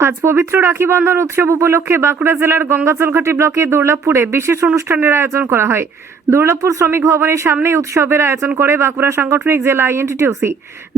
আজ পবিত্র রাখি বন্ধন উৎসব উপলক্ষে বাঁকুড়া জেলার গঙ্গাজলঘাটি ব্লকে দুর্লভপুরে বিশেষ অনুষ্ঠানের আয়োজন করা হয়। দুর্লভপুর শ্রমিক ভবনের সামনে উৎসবের আয়োজন করে বাঁকুড়া সাংগঠনিক জেলা আইএনটিটিউসি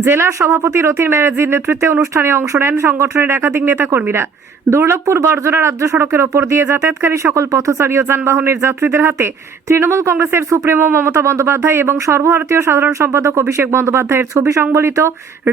জেলার সভাপতি রতিন ব্যানার্জির নেতৃত্বে অনুষ্ঠানে অংশ নেন সংগঠনের একাধিক নেতাকর্মীরা। দুর্লভপুর বর্জনা রাজ্য সড়কের ওপর দিয়ে যাতায়াতকারী সকল পথচারী ও যানবাহনের যাত্রীদের হাতে তৃণমূল কংগ্রেসের সুপ্রিমো মমতা বন্দ্যোপাধ্যায় এবং সর্বভারতীয় সাধারণ সম্পাদক অভিষেক বন্দ্যোপাধ্যায়ের ছবি সংবলিত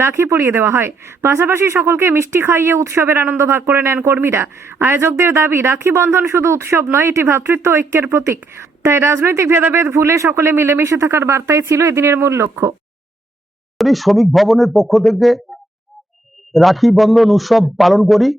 রাখি পরিয়ে দেওয়া হয়। পাশাপাশি সকলকে মিষ্টি খাইয়ে উৎসবের আনন্দ ভাগ করে নেন কর্মীরা। আয়োজকদের দাবি, রাখি বন্ধন শুধু উৎসব নয়, এটি ভ্রাতৃত্ব ঐক্যের প্রতীক। তাই রাজনৈতিক ভেদাভেদ ভুলে সকলে মিলেমিশে থাকার বার্তাই ছিল এদিনের মূল লক্ষ্য। শ্রমিক ভবনের পক্ষ থেকে রাখি বন্ধন উৎসব পালন করি।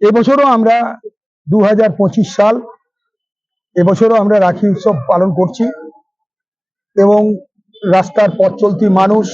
এবছরও আমরা দু হাজার পঁচিশ সাল এবছরও আমরা রাখি উৎসব পালন করছি এবং রাস্তার পথ চলতি মানুষ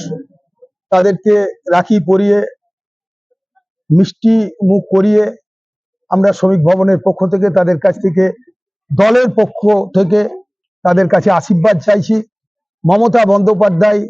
তাদেরকে রাখি পরিয়ে মিষ্টি মুখ করিয়ে আমরা শ্রমিক ভবনের পক্ষ থেকে তাদের কাছ থেকে, দলের পক্ষ থেকে তাদের কাছে আশীর্বাদ চাইছি। মমতা বন্দ্যোপাধ্যায়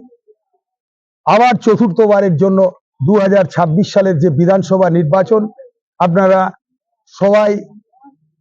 আবার চতুর্থবারের জন্য দু হাজার ছাব্বিশ সালের যে বিধানসভা নির্বাচন, আপনারা সবাই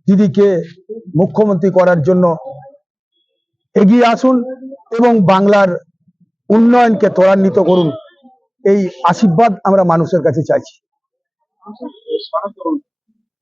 দিদিকে মুখ্যমন্ত্রী করার জন্য এগিয়ে আসুন এবং বাংলার উন্নয়নকে ত্বরান্বিত করুন। এই আশীর্বাদ আমরা মানুষের কাছে চাইছি।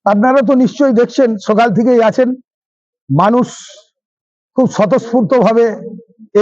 আপনারা তো নিশ্চয়ই দেখছেন, সকাল থেকেই আছেন। মানুষ খুব স্বতঃস্ফূর্ত ভাবে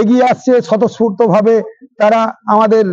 এগিয়ে আসছে স্বতঃস্ফূর্ত ভাবে তারা আমাদের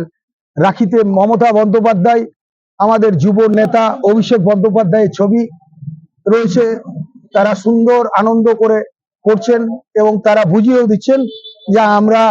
রাখিতে মমতা বন্দ্যোপাধ্যায়, আমাদের যুব নেতা অভিষেক বন্দ্যোপাধ্যায়ের ছবি রয়েছে। তারা সুন্দর আনন্দ করে করছেন এবং তারা বুঝিয়েও দিচ্ছেন যে আমরা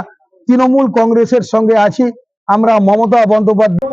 তৃণমূল কংগ্রেসের সঙ্গে আছি, আমরা মমতা বন্দ্যোপাধ্যায়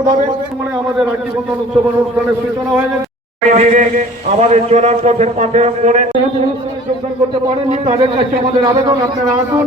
সুন্দরভাবে মানে আমাদের রাখি বন্ধন উৎসবের অনুষ্ঠানের সূচনা হয়ে গেছে। আমাদের চলার পথের পাশে মনে যোগদান করতে পারেননি, তাদের কাছে আমাদের আবেদন, আপনারা আসুন।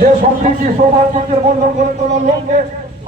যে সম্প্রীতি সৌভাগ্যের বন্ধন করে তোলার লক্ষ্যে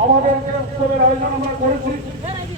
আমাদের উৎসবের আয়োজন আমরা করেছি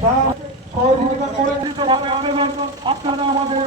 তার সহযোগিতা করে ভাবে আবেদন। আপনারা আমাদের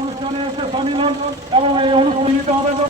অনুষ্ঠানে এসে সামিল হন এবং এই অনুষ্ঠানিত আবেদন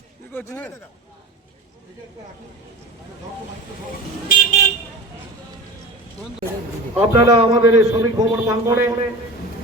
আপনারা আমাদের এই শ্রমিক ভবন প্রাঙ্গণে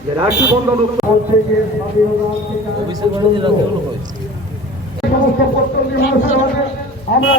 যে বন্ধন প্রত্যেকটি মানুষের হাতে আমরা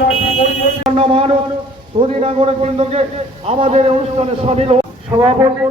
বৃন্দকে আমাদের অনুষ্ঠানে সামিল সভাপতি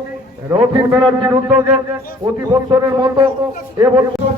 রথিন ব্যানার্জির উদ্যোগে প্রতি বছরের মতো এবছর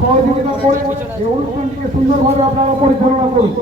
সহযোগিতা করে এই অনুষ্ঠানটিকে সুন্দরভাবে আপনারা পরিচালনা করুন।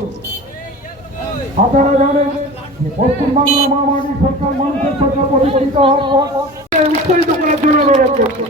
আপনারা জানেন যে পশ্চিমবাংলা মহামারী সরকার মানুষের সরকার প্রতিষ্ঠিত হওয়ার পর উৎসাহিত করার জন্য অনুরোধ করছি।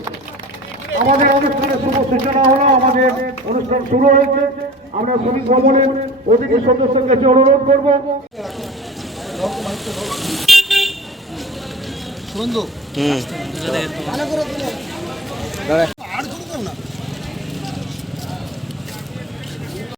আমাদের অনুষ্ঠানের শুভ সূচনা হলো আমাদের অনুষ্ঠান শুরু হয়েছে। আমরা শ্রমিক ভবনের অধিক সদস্যের কাছে অনুরোধ করব।